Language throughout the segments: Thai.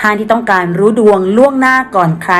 ท่านที่ต้องการรู้ดวงล่วงหน้าก่อนใคร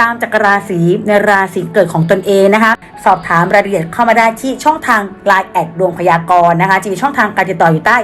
ตามจักรราศีในราศีเกิดของตนเองนะคะ สอบถามรายละเอียดเข้ามาได้ที่ช่องทาง Line แอดดวงพยากรณ์นะคะจะมีช่องทางการติดต่ออยู่ใต้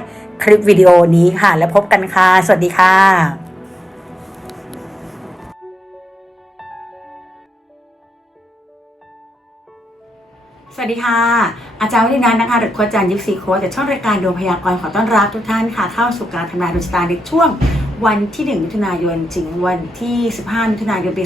คลิปวิดีโอนี้ค่ะ แล้วพบกันค่ะ สวัสดีค่ะสวัสดีค่ะ อาจารย์วินินันนะคะหรือโคชอาจารย์ยิปซีโค้ชจากช่องรายการดวงพยากรณ์ขอต้อนรับทุกท่านค่ะ เข้าสู่การทำนายดวงชะตาในช่วง วันที่ 1 มิถุนายนถึงวันที่ 15 มิถุนายนปี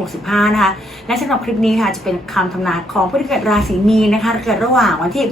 2565 นะคะ และสำหรับคลิปนี้ค่ะจะเป็นคำทำนายของผู้ที่เกิดราศีมีนนะคะ เกิดระหว่างวันที่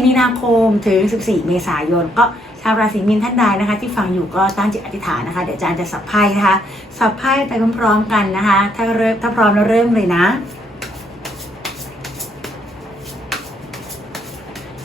14 มีนาคมถึง 14 เมษายน ก็ชาวราศีมีนท่านใดนะคะ ที่ฟังอยู่ก็ตั้งจิตอธิษฐานนะคะ เดี๋ยวอาจารย์จะสับไพ่นะคะ สับไพ่ไปพร้อมๆกันนะคะ ถ้าเริ่มถ้าพร้อมแล้วเริ่มเลยนะ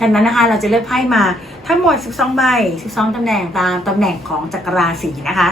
ดังนั้นนะคะเราจะเลือกไพ่มา ทั้งหมด 12 ใบ 12 ตำแหน่งตามตำแหน่งของจักรราศีนะคะ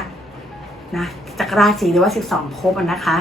นะจักรราศีหรือว่า 12ภพอะนะคะ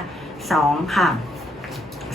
2 ค่ะ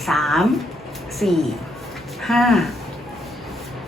3 4 5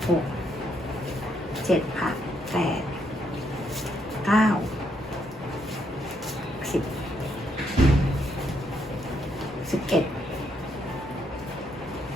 6 7 ค่ะ 8 9 10 11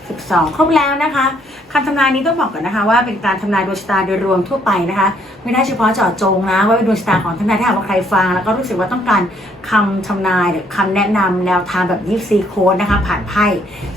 12 ครบแล้วนะคะ คำทำนายนี้ต้องบอกก่อนนะคะ ว่าเป็นการทำนายดวงชะตาโดยรวมทั่วไปนะคะ ไม่ได้เฉพาะเจาะจงนะ ว่าเป็นดวงชะตาของท่านใดถ้าหากว่าใครฟัง แล้วก็รู้สึกว่าต้องการคำทำนายหรือคำแนะนำแนวทางแบบยิปซีโค้ดนะคะ ผ่านไพ่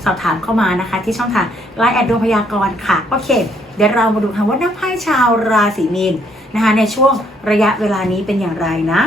สอบถามเข้ามานะคะ ที่ช่องทางไลน์แอดดวงพยากรณ์ค่ะโอเค เดี๋ยวเรามาดูค่ะว่านักไพ่ชาวราศีมีนนะคะ ในช่วงระยะเวลานี้เป็นอย่างไรนะ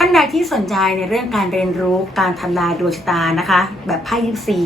ท่านใดที่สนใจในเรื่องการเรียนรู้การทำลายดวงชะตานะคะ แบบไพ่ยิปซี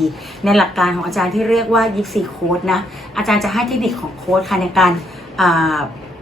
ในหลักการของอาจารย์ที่เรียกว่ายิปซีโค้ดนะอาจารย์จะให้เทคนิคของโค้ดค่ะในการ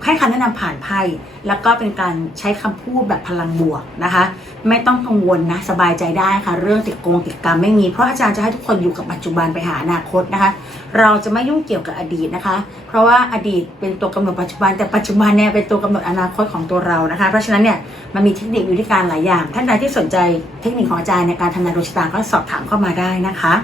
ให้คำแนะนำผ่านไพ่แล้วก็เป็นการใช้คำพูดแบบพลังบวกนะคะ ไม่ต้องกังวลนะสบายใจได้ค่ะ เรื่องติดโกงติดกรรมไม่มีเพราะอาจารย์จะให้ทุกคนอยู่กับปัจจุบันไปหาอนาคตนะคะ เราจะไม่ยุ่งเกี่ยวกับอดีตนะคะ เพราะว่าอดีตเป็นตัวกำหนดปัจจุบัน แต่ปัจจุบันเนี่ยเป็นตัวกำหนดอนาคตของตัวเรานะคะ เพราะฉะนั้นเนี่ยมันมีเทคนิควิธีการหลายอย่าง ท่านใดที่สนใจเทคนิคของอาจารย์ในการทำนายดวงชะตาก็สอบถามเข้ามาได้นะคะ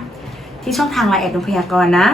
ที่ช่องทางไลน์แอดดวงพยากรณ์นะ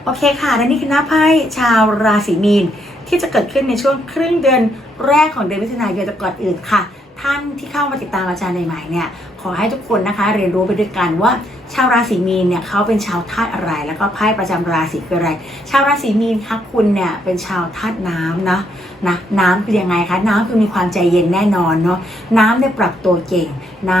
โอเคค่ะและนี่คือหน้าไพ่ชาวราศีมีนที่จะเกิดขึ้นในช่วงครึ่งเดือนแรกของเดือนมิถุนายนแต่ก่อนอื่นค่ะ ท่านที่เข้ามาติดตามอาจารย์ใหม่ๆเนี่ยขอให้ทุกคนนะคะเรียนรู้ไปด้วยกันว่าชาวราศีมีนเนี่ยเขาเป็นชาวธาตุอะไร แล้วก็ไพ่ประจำราศีคืออะไร ชาวราศีมีนคะคุณเนี่ยเป็นชาวธาตุน้ำนะนะน้ำคือยังไงคะน้ำคือมีความใจเย็นแน่นอนเนาะน้ำเนี่ยปรับตัวเก่ง น้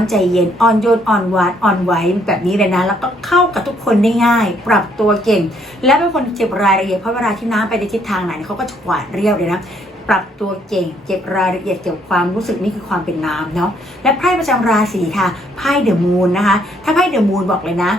ำใจเย็นอ่อนโยนอ่อนหวานอ่อนไหวแบบนี้เลยนะแล้วก็เข้ากับทุกคนได้ง่าย ปรับตัวเก่ง และเป็นคนเก็บรายละเอียดเพราะเวลาที่น้ำไปในทิศทางไหนเขาก็จะกวาดเรียวเลยนะ ปรับตัวเก่งเก็บรายละเอียดเก็บความรู้สึกนี่คือความเป็นน้ำเนาะและไพ่ประจำราศีค่ะไพ่เดอะมูนนะคะ ถ้าไพ่เดอะมูนบอกเลยนะ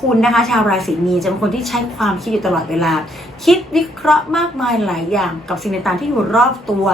คุณนะคะชาวราศีมีนจะเป็นคนที่ใช้ความคิดอยู่ตลอดเวลา คิดวิเคราะห์มากมายหลายอย่างกับสิ่งต่างๆที่อยู่รอบตัว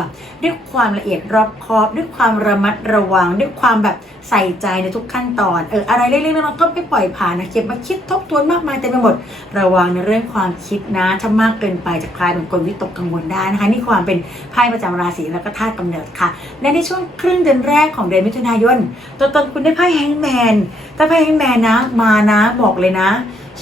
ด้วยความละเอียดรอบคอบ ด้วยความระมัดระวัง ด้วยความแบบใส่ใจในทุกขั้นตอนเอออะไรเล็กๆน้อยๆก็ไม่ปล่อยผ่านนะเก็บมาคิดทบทวนมากมายเต็มไปหมดระวังในเรื่องความคิดนะถ้ามากเกินไปจะกลายเป็นคนวิตกกังวลได้นะคะนี่ความเป็นไพ่ประจำราศีแล้วก็ธาตุกำเนิดค่ะ และในช่วงครึ่งเดือนแรกของเดือนมิถุนายนตัวตนคุณได้ไพ่แฮงแมนถ้าไพ่แฮงแมนนะมานะบอกเลยนะ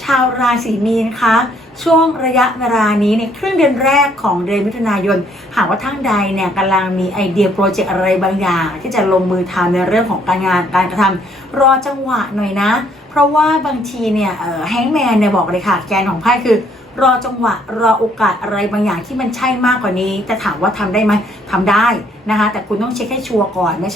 ชาวราศีมีนคะช่วงระยะเวลานี้ในครึ่งเดือนแรกของเดือนมิถุนายน หากว่าท่านใดเนี่ยกำลังมีไอเดียโปรเจกต์อะไรบางอย่าง ที่จะลงมือทำในเรื่องของการงานการกระทำรอจังหวะหน่อยนะ เพราะว่าบางทีเนี่ยแฮงแมนเนี่ยบอกเลยค่ะแกนของไพ่คือ รอจังหวะรอโอกาสอะไรบางอย่างที่มันใช่มากกว่านี้ แต่ถามว่าทำได้ไหมทำได้นะคะ แต่คุณต้องเช็คให้ชัวร์ก่อน ไม่ใ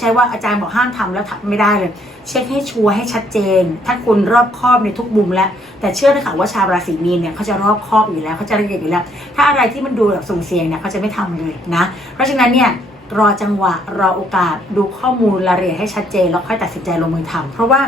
ช่ว่าอาจารย์บอกห้ามทำแล้วทำไม่ได้เลย เช็คให้ชัวร์ให้ชัดเจน ถ้าคุณรอบคอบในทุกมุมแล้ว แต่เชื่อนะคะว่าชาวราศีมีนเนี่ยเขาจะรอบคอบอยู่แล้วเขาจะละเอียดอยู่แล้ว ถ้าอะไรที่มันดูแบบสุ่มเสี่ยงเนี่ยเขาจะไม่ทำเลยนะ เพราะฉะนั้นเนี่ยรอจังหวะรอโอกาสดูข้อมูลละเอียดให้ชัดเจนแล้วค่อยตัดสินใจลงมือทำเพราะว่า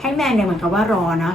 แฮงแมนเนี่ยเหมือนกับว่ารอนะ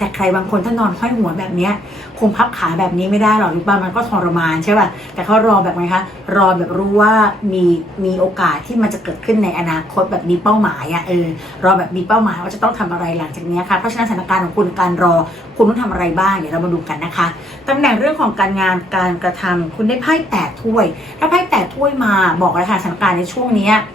แต่ใครบางคนถ้านอนห้อยหัวแบบเนี้ยคงพับขาแบบนี้ไม่ได้หรอกรือเปล่ามันก็ทรมานใช่ป่ะแต่เขารอแบบไงคะรอแบบรู้ว่ามีมีโอกาสที่มันจะเกิดขึ้นในอนาคตแบบมีเป้าหมายอะเออรอแบบมีเป้าหมายว่าจะต้องทำอะไรหลังจากนี้ค่ะเพราะฉะนั้นสถานการณ์ของคุณการรอคุณต้องทำอะไรบ้างเดี๋ยวเรามาดูกันนะคะตำแหน่งเรื่องของการงานการกระทำคุณได้ไพ่แปดถ้วย ถ้าไพ่แปดถ้วยมาบอกเลยค่ะสถานการณ์ในช่วงนี้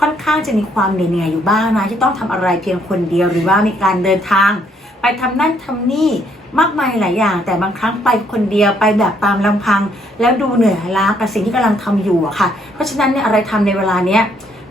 ค่อนข้างจะมีความเหนื่อยอยู่บ้างนะที่ต้องทำอะไรเพียงคนเดียวหรือว่ามีการเดินทาง ไปทำนั่นทำนี่มากมายหลายอย่าง แต่บางครั้งไปคนเดียวไปแบบตามลำพัง แล้วดูเหนื่อยล้ากับสิ่งที่กำลังทำอยู่อะค่ะ เพราะฉะนั้นเนี่ยอะไรทำในเวลาเนี้ย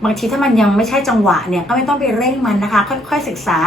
บางทีถ้ามันยังไม่ใช่จังหวะเนี่ยก็ไม่ต้องไปเร่งมันนะคะ ค่อยๆศึกษา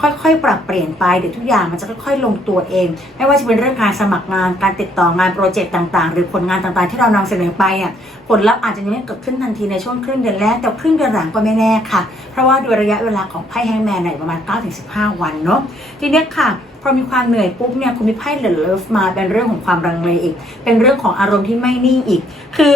ค่อยๆ ปรับเปลี่ยนไปเดี๋ยวทุกอย่างมันจะค่อยๆ ลงตัวเอง ไม่ว่าจะเป็นเรื่องการสมัครงานการติดต่องานโปรเจกต์ต่างๆ หรือผลงานต่างๆ ที่เรานำเสนอไปอะ ผลลัพธ์อาจจะยังไม่เกิดขึ้นทันทีในช่วงครึ่งเดือนแรก แต่ครึ่งเดือนหลังก็ไม่แน่ค่ะ เพราะว่าโดยระยะเวลาของไพ่แฮงแมนเนี่ยประมาณ 9-15 วันเนาะทีเนี้ยค่ะพอมีความเหนื่อยปุ๊บเนี่ยคุณมีไพ่เดอเลิฟมาเป็นเรื่องของความรังเลอีก เป็นเรื่องของอารมณ์ที่ไม่นิ่งอีก คือ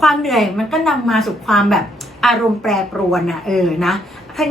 ความเหนื่อยมันก็นำมาสู่ความแบบอารมณ์แปรปรวนอะเออนะ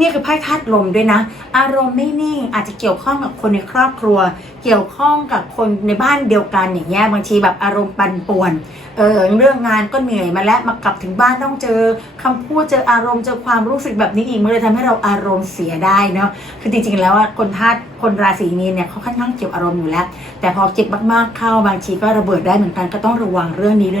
นี่คือไพ่ธาตุลมด้วยนะ อารมณ์ไม่นิ่งอาจจะเกี่ยวข้องกับคนในครอบครัว เกี่ยวข้องกับคนในบ้านเดียวกันอย่างเงี้ยบางทีแบบอารมณ์ปั่นป่วนเออเรื่องงานก็เหนื่อยมาแล้วมากลับถึงบ้านต้องเจอคำพูดเจออารมณ์เจอความรู้สึกแบบนี้อีกมันเลยทำให้เราอารมณ์เสียได้เนาะคือจริงๆแล้วคนธาตุคนราศีมีนเนี่ยเขาค่อนข้างเก็บอารมณ์อยู่แล้ว แต่พอเจ็บมากๆเข้าบางทีก็ระเบิดได้เหมือนกันก็ต้องระวังเรื่องนี้ด้ว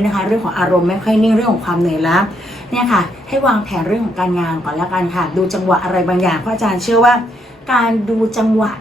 ยนะคะ เรื่องของอารมณ์ไม่ค่อยนิ่งเรื่องของความเหนื่อยล้า เนี่ยค่ะ ให้วางแผนเรื่องของการงานก่อนแล้วกันค่ะ ดูจังหวะอะไรบางอย่างเพราะอาจารย์เชื่อว่า การดูจังหวะ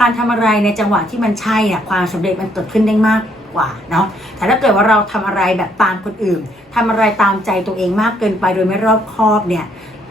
การทำอะไรในจังหวะที่มันใช่อะความสำเร็จมันเกิดขึ้นได้มากกว่าเนาะแต่ถ้าเกิดว่าเราทำอะไรแบบตามคนอื่นทำอะไรตามใจตัวเองมากเกินไปโดยไม่รอบคอบเนี่ย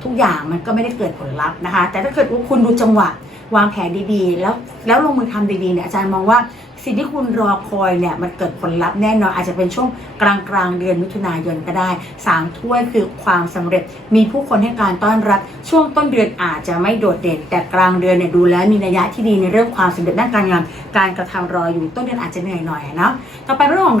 ทุกอย่างมันก็ไม่ได้เกิดผลลัพธ์นะคะ แต่ถ้าเกิดว่าคุณดูจังหวะวางแผนดีๆ แล้วแล้วลงมือทำดีๆเนี่ยอาจารย์มองว่า สิ่งที่คุณรอคอยเนี่ยมันเกิดผลลัพธ์แน่นอน อาจจะเป็นช่วงกลางกลางเดือนมิถุนายนก็ได้สามถ้วยคือความสำเร็จ มีผู้คนให้การต้อนรับ ช่วงต้นเดือนอาจจะไม่โดดเด่น แต่กลางเดือนเนี่ยดูแล้วมีนัยยะที่ดีในเรื่องความสำเร็จด้านการงาน การกระทำรออยู่ต้นเดือนอาจจะเหนื่อยหน่อยนะต่อไปเรื่องของ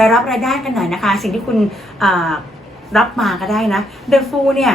รายรับรายได้กันหน่อยนะคะ สิ่งที่คุณรับมาก็ได้นะเดอะฟูเนี่ย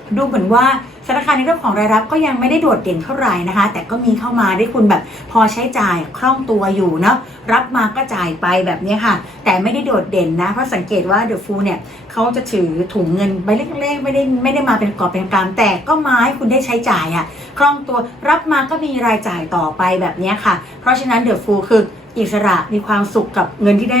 ดูเหมือนว่า สถานการในเรื่องของรายรับก็ยังไม่ได้โดดเด่นเท่าไหร่นะคะ แต่ก็มีเข้ามาได้คุณแบบพอใช้จ่ายคล่องตัวอยู่เนาะรับมาก็จ่ายไปแบบนี้ค่ะ แต่ไม่ได้โดดเด่นนะ เพราะสังเกตว่าเดอะฟูเนี่ยเขาจะถือถุงเงินใบเล็กๆไม่ได้ไม่ได้มาเป็นกอบเป็นกำแต่ก็มาให้คุณได้ใช้จ่ายอะคล่องตัวรับมาก็มีรายจ่ายต่อไปแบบนี้ค่ะ เพราะฉะนั้นเดอะฟูคือ อิสระมีความสุขกับเงินที่ได้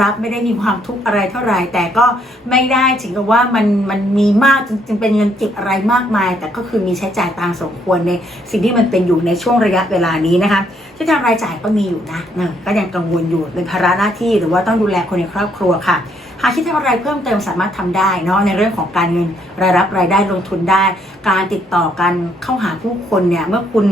รับไม่ได้มีความทุกข์อะไรเท่าไหร่แต่ก็ไม่ได้ถึงกับว่ามันมันมีมากจนจึงเป็นเงินเก็บอะไรมากมาย แต่ก็คือมีใช้จ่ายตามสมควรในสิ่งที่มันเป็นอยู่ในช่วงระยะเวลานี้นะคะที่ทางรายจ่ายก็มีอยู่นะเออก็ยังกังวลอยู่เป็นภาระหน้าที่หรือว่าต้องดูแลคนในครอบครัวค่ะหากคิดทำอะไรเพิ่มเติมสามารถทำได้เนาะในเรื่องของการเงินรายรับรายได้ลงทุนได้ การติดต่อกันเข้าหาผู้คนเนี่ยเมื่อคุณ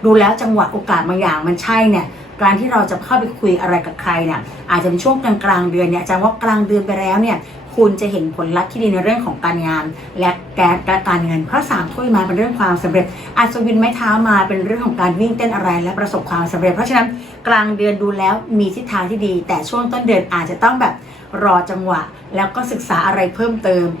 ดูแล้วจังหวะโอกาสบางอย่างมันใช่เนี่ย การที่เราจะเข้าไปคุยอะไรกับใครเนี่ยอาจจะเป็นช่วงกลางกลางเดือนเนี่ยอาจารย์ว่ากลางเดือนไปแล้วเนี่ยคุณจะเห็นผลลัพธ์ที่ดีในเรื่องของการงาน และแกและการเงินเพราะสามถ้วยมาเป็นเรื่องความสำเร็จอัศวินไม้เท้ามาเป็นเรื่องของการวิ่งเต้นอะไรและประสบความสำเร็จ เพราะฉะนั้นกลางเดือนดูแล้วมีทิศทางที่ดี แต่ช่วงต้นเดือนอาจจะต้องแบบ รอจังหวะ แล้วก็ศึกษาอะไรเพิ่มเติม เ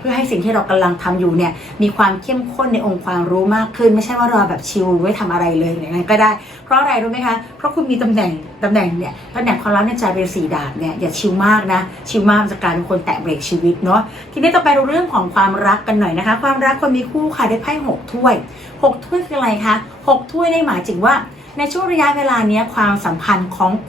พื่อให้สิ่งที่เรากำลังทำอยู่เนี่ยมีความเข้มข้นในองค์ความรู้มากขึ้น ไม่ใช่ว่ารอแบบชิลไม่ทำอะไรเลยอย่างนั้นก็ได้ เพราะอะไรรู้ไหมคะเพราะคุณมีตำแหน่งตำแหน่งเนี่ยตำแหน่งความรักในใจเป็นสีดาบเนี่ยอย่าชิลมากนะชิลมากจะกลายเป็นคนแตะเบรกชีวิตเนาะทีนี้ต่อไปดูเรื่องของความรักกันหน่อยนะคะ ความรักคนมีคู่ค่ะได้ไพ่หกถ้วยหกถ้วยคืออะไรคะหกถ้วยได้หมายถึงว่า ในช่วงระยะเวลานี้ความสัมพันธ์ของ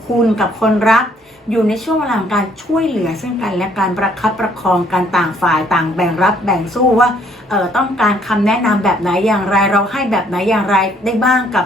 คุณกับคนรัก อยู่ในช่วงเวลาของการช่วยเหลือซึ่งกันและการประคับประคองการต่างฝ่ายต่างแบ่งรับแบ่งสู้ว่าเออต้องการคำแนะนำแบบไหนอย่างไรเราให้แบบไหนอย่างไรได้บ้างกับ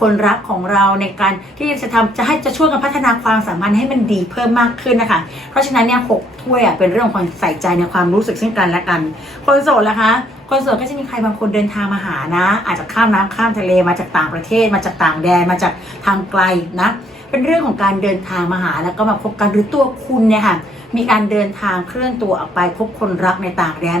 คนรักของเราในการที่จะทำจะให้จะช่วยกันพัฒนาความสัมพันธ์ให้มันดีเพิ่มมากขึ้นนะคะ เพราะฉะนั้นเนี่ยหกถ้วยเป็นเรื่องของความใส่ใจในความรู้สึกซึ่งกันและกัน คนโสดล่ะคะ คนโสดก็จะมีใครบางคนเดินทางมาหานะ อาจจะข้ามน้ำข้ามทะเลมาจากต่างประเทศ มาจากต่างแดนมาจากทางไกลนะเป็นเรื่องของการเดินทางมาหาแล้วก็มาพบกันหรือตัวคุณเนี่ยค่ะมีการเดินทางเคลื่อนตัวออกไปพบคนรักในต่างแดนเ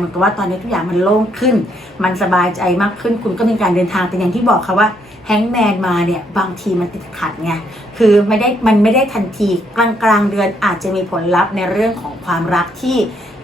หมือนกับว่าตอนนี้ทุกอย่างมันโล่งขึ้น มันสบายใจมากขึ้น คุณก็มีการเดินทางแต่อย่างที่บอกค่ะว่าแฮงแมนมาเนี่ยบางทีมันติดขัดไงคือไม่ได้มันไม่ได้ทันทีกลางกลางเดือนอาจจะมีผลลัพธ์ในเรื่องของความรักที่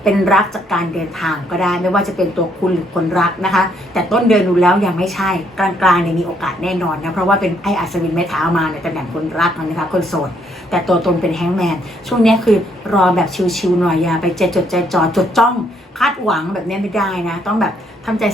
เป็นรักจากการเดินทางก็ได้ ไม่ว่าจะเป็นตัวคุณหรือคนรักนะคะ แต่ต้นเดือนดูแล้วยังไม่ใช่กลางๆเนี่ยมีโอกาสแน่นอนนะเพราะว่าเป็นไอ้อัศวินไม้เท้ามาในตำแหน่งคนรักนะคะคนโสดแต่ตัวตนเป็นแฮงแมนช่วงนี้คือรอแบบชิวๆหน่อยอย่าไปใจจดใจจ่อจดจ้องคาดหวังแบบนี้ไม่ได้นะ ต้องแบบทำใจ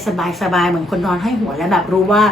สบายๆเหมือนคนนอนให้หัวแล้วแบบรู้ว่า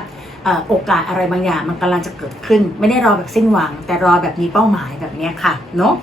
โอกาสอะไรบางอย่างมันกำลังจะเกิดขึ้น ไม่ได้รอแบบสิ้นหวัง แต่รอแบบมีเป้าหมายแบบนี้ค่ะเนาะ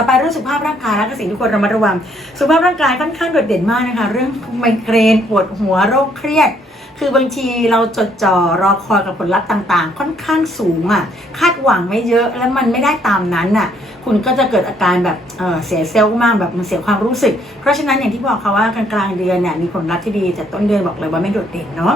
ต่อไปเรื่องสุขภาพร่างกายและก็สิ่งที่ควรระมัดระวัง สุขภาพร่างกายค่อนข้างโดดเด่นมากนะคะ เรื่องไมเกรนปวดหัวโรคเครียด คือบางทีเราจดจ่อรอคอยกับผลลัพธ์ต่าง ๆ ค่อนข้างสูงอะ คาดหวังไม่เยอะแล้วมันไม่ได้ตามนั้นอะ คุณก็จะเกิดอาการแบบเเสียเซลล์มากแบบมันเสียความรู้สึก เพราะฉะนั้นอย่างที่บอกค่ะว่ากลางๆเดือนเนี่ยมีผลลัพธ์ที่ดีแต่ต้นเดือนบอกเลยว่าไม่โดดเด่นเนาะ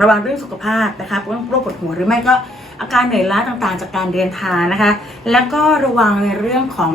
ระวังเรื่องสุขภาพนะคะเรื่องโรคปวดหัวหรือไม่ก็ อาการเหนื่อยล้าต่างๆ จากการเดินทางนะคะ แล้วก็ระวังในเรื่องของ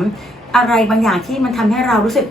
อะไรบางอย่างที่มันทำให้เรารู้สึก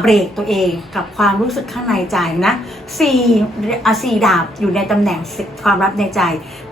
เบรกตัวเองกับความรู้สึกข้างในใจนะสี่อะสี่ดาบอยู่ในตำแหน่งความลับในใจ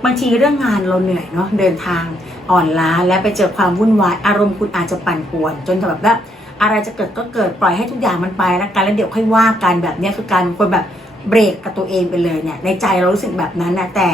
บางทีเรื่องงานเราเหนื่อยเนาะเดินทางอ่อนล้าและไปเจอความวุ่นวายอารมณ์คุณอาจจะปั่นป่วน จนแบบว่าอะไรจะเกิดก็เกิดปล่อยให้ทุกอย่างมันไปแล้วกันแล้วเดี๋ยวค่อยว่ากันแบบนี้คือการคนแบบเบรกกับตัวเองไปเลยเนี่ยในใจเรารู้สึกแบบนั้นนะแต่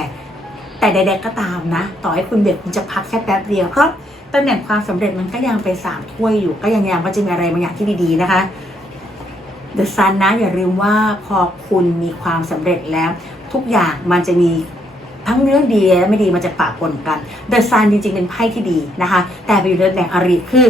แต่ใด ๆก็ตามนะ ต่อให้คุณเบรกคุณจะพักแค่แป๊บเดียวเพราะตำแหน่งความสำเร็จมันก็ยังเป็นสามถ้วยอยู่ก็ยังยังว่าจะมีอะไรบางอย่างที่ดีๆนะคะเดอะซันนะอย่าลืมว่าพอคุณมีความสำเร็จแล้ว ทุกอย่างมันจะมีทั้งเรื่องดีและไม่ดีมันจะปะปนกันเดอะซันจริงๆเป็นไพ่ที่ดีนะคะ แต่ไปอยู่ในตำแหน่งอริคือ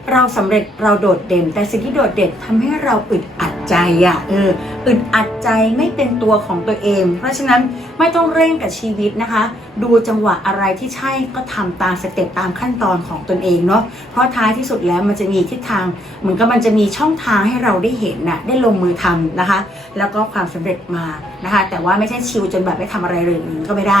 เราสำเร็จเราโดดเด่น แต่สิ่งที่โดดเด่นทำให้เราอึดอัด ใจอะเอออึดอัดใจไม่เป็นตัวของตัวเอง เพราะฉะนั้นไม่ต้องเร่งกับชีวิตนะคะ ดูจังหวะอะไรที่ใช่ก็ทำตามสเต็ปตามขั้นตอนของตนเองเนาะเพราะท้ายที่สุดแล้วมันจะมีทิศทาง เหมือนกับมันจะมีช่องทางให้เราได้เห็นน่ะได้ลงมือทำนะคะ แล้วก็ความสำเร็จมานะคะ แต่ว่าไม่ใช่ชิวจนแบบไม่ทำอะไรเลยนี้ก็ไม่ได้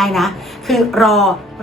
นะ คือรอ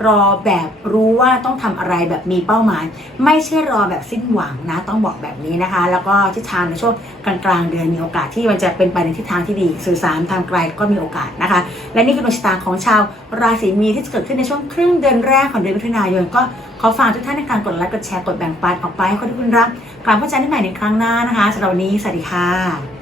รอแบบรู้ว่าต้องทำอะไรแบบมีเป้าหมาย ไม่ใช่รอแบบสิ้นหวังนะ ต้องบอกแบบนี้นะคะ แล้วก็ทิศทางในช่วงกลางๆเดือนมีโอกาสที่มันจะเป็นไปในทิศทางที่ดี สื่อสารทางไกลก็มีโอกาสนะคะ และนี่คือดวงชะตาของชาวราศีมีที่จะเกิดขึ้นในช่วงครึ่งเดือนแรกของเดือนมิถุนายนก็ขอฝากทุกท่านในการกดไลค์กดแชร์กดแบ่งปันออกไปให้คนที่คุณรักกลับพบกันใหม่ในครั้งหน้านะคะสำหรับวันนี้สวัสดีค่ะ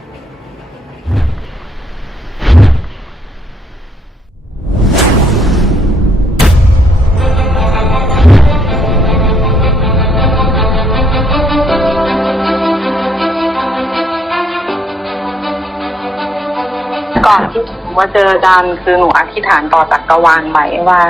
ก่อนที่หนูมาเจออาจารย์คือหนูอธิษฐานต่อจักรวาลไว้ว่า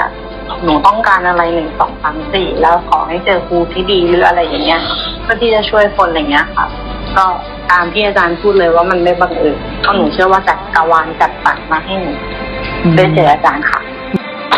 หนูต้องการอะไรหนึ่งสองสามสี่แล้วขอให้เจอครูที่ดีหรืออะไรอย่างเงี้ยเพื่อที่จะช่วยคนอะไรเงี้ยค่ะ ก็ตามที่อาจารย์พูดเลยว่ามันไม่บังเอิญเพราะหนูเชื่อว่าจักรวาลจัดสรรมาให้หนูได้เจออาจารย์ค่ะ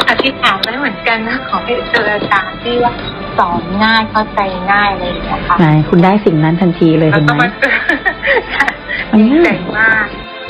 อธิษฐานไว้เหมือนกันนะขอให้เจออาจารย์ที่ว่าสอนง่ายเข้าใจง่ายอะไรอย่างเงี้ยค่ะ ใช่คุณได้สิ่งนั้นทันทีเลยแล้วเห็นก็ไหมมาเจอมัน ดีง่ายใจมาก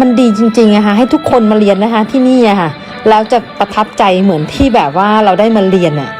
มันดีจริงๆอะค่ะให้ทุกคนมาเรียนนะคะที่นี่อะค่ะ แล้วจะประทับใจเหมือนที่แบบว่าเราได้มาเรียนอะ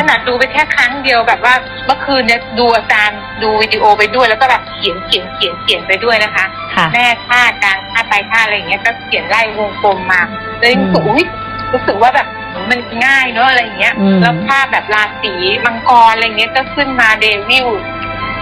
ขนาดดูไปแค่ครั้งเดียวแบบว่าเมื่อคืนเนี่ยดูอาจารย์ดูวิดีโอไปด้วย แล้วก็แบบเขียนเขียนเขียนเขียนไปด้วยนะคะค่ะแม่ท่ากลางท่าไปท่าอะไรอย่างเงี้ยก็เขียนไล่วงกลมมาเลยรู้สึกอุ้ยรู้สึกว่าแบบมันง่ายเนอะอะไรอย่างเงี้ยอืมแล้วภาพแบบราศีมังกรอะไรเงี้ยก็ขึ้นมาเดวิล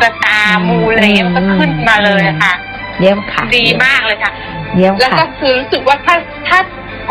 สตาร์มูอะไรเงี้ยมันก็ขึ้นมาเลยอะค่ะ เยี่ยมค่ะ ดีมากเลยค่ะ เยี่ยมแล้วค่ะ ก็คือรู้สึกว่าถ้าถ้า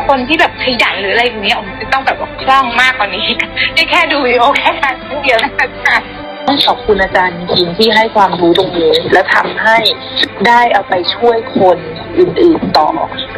คนที่แบบขยันหรืออะไรอย่างเงี้ยผมจะต้องแบบว่าคล่องมากกว่านี้นี่แค่ดูวิดีโอแค่ครั้งเดียวนะคะ ต้องขอบคุณอาจารย์จริงๆที่ให้ความรู้ตรงนี้ และทำให้ได้เอาไปช่วยคนอื่นๆต่อ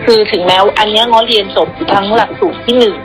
คือถึงแม้ว่าอันเนี้ยง้อเรียนจบทั้งหลักสูตรที่หนึ่ง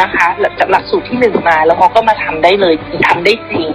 นะคะจากหลักสูตรที่หนึ่งมา แล้วง้อก็มาทำได้เลยคือทำได้จริง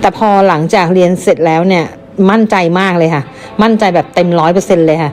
แต่พอหลังจากเรียนเสร็จแล้วเนี่ย มั่นใจมากเลยค่ะ มั่นใจแบบเต็มร้อยเปอร์เซ็นเลยค่ะ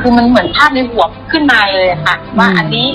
คือมันเหมือนภาพในหัวขึ้นมาเลยอะค่ะ ว่าอันนี้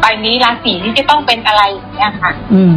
ใบนี้ราศีนี้จะต้องเป็นอะไรอย่างเงี้ยค่ะ อืม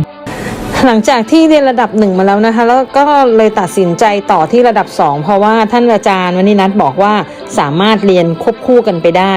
หลังจากที่เรียนระดับหนึ่งมาแล้วนะคะ แล้วก็เลยตัดสินใจต่อที่ระดับสองเพราะว่าท่านอาจารย์วันนี้นัทบอกว่าสามารถเรียนควบคู่กันไปได้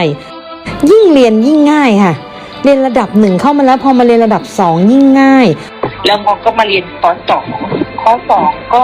ยิ่งเรียนยิ่งง่ายค่ะ เรียนระดับหนึ่งเข้ามาแล้วพอมาเรียนระดับสองยิ่งง่าย แล้วง้อก็มาเรียนข้อสองข้อสองก็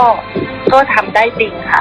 ก็ทำได้จริงค่ะ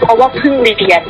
เพราะว่าเพิ่งเรียน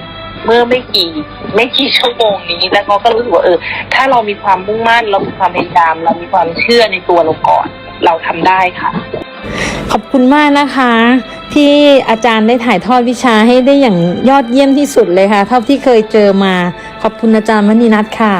เมื่อไม่กี่ไม่กี่ชั่วโมงนี้แล้วก็ก็รู้สึกว่าเออ ถ้าเรามีความมุ่งมั่นเรามีความพยายาม เรามีความเชื่อในตัวเราก่อน เราทำได้ค่ะ ขอบคุณมากนะคะ ที่อาจารย์ได้ถ่ายทอดวิชาให้ได้อย่างยอดเยี่ยมที่สุดเลยค่ะ เท่าที่เคยเจอมา ขอบคุณอาจารย์มณีนัทค่ะ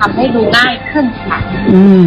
ทำให้ดูง่ายขึ้นค่ะ อืม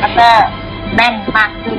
แล้วก็แม่นมากขึ้น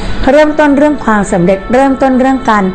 เริ่มต้นเรื่องความสำเร็จ เริ่มต้นเรื่องการ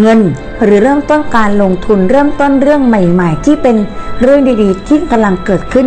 เงิน หรือเริ่มต้นการลงทุน เริ่มต้นเรื่องใหม่ ๆ ที่เป็นเรื่องดีๆ ที่กำลังเกิดขึ้น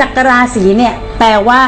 จักรราศีเนี่ยแปลว่า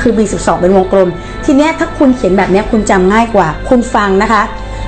คือมี12 เป็นวงกลม ทีเนี้ยถ้าคุณเขียนแบบนี้คุณจำง่ายกว่า คุณฟังนะคะ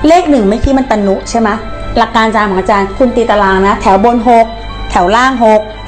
เลขหนึ่งเมื่อกี้มันตนุใช่ไหมหลักการจารย์ของอาจารย์ คุณตีตารางนะ แถวบน 6 แถวล่าง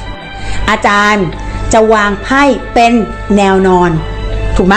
6 อาจารย์จะวางไพ่เป็นแนวนอน ถูกไหม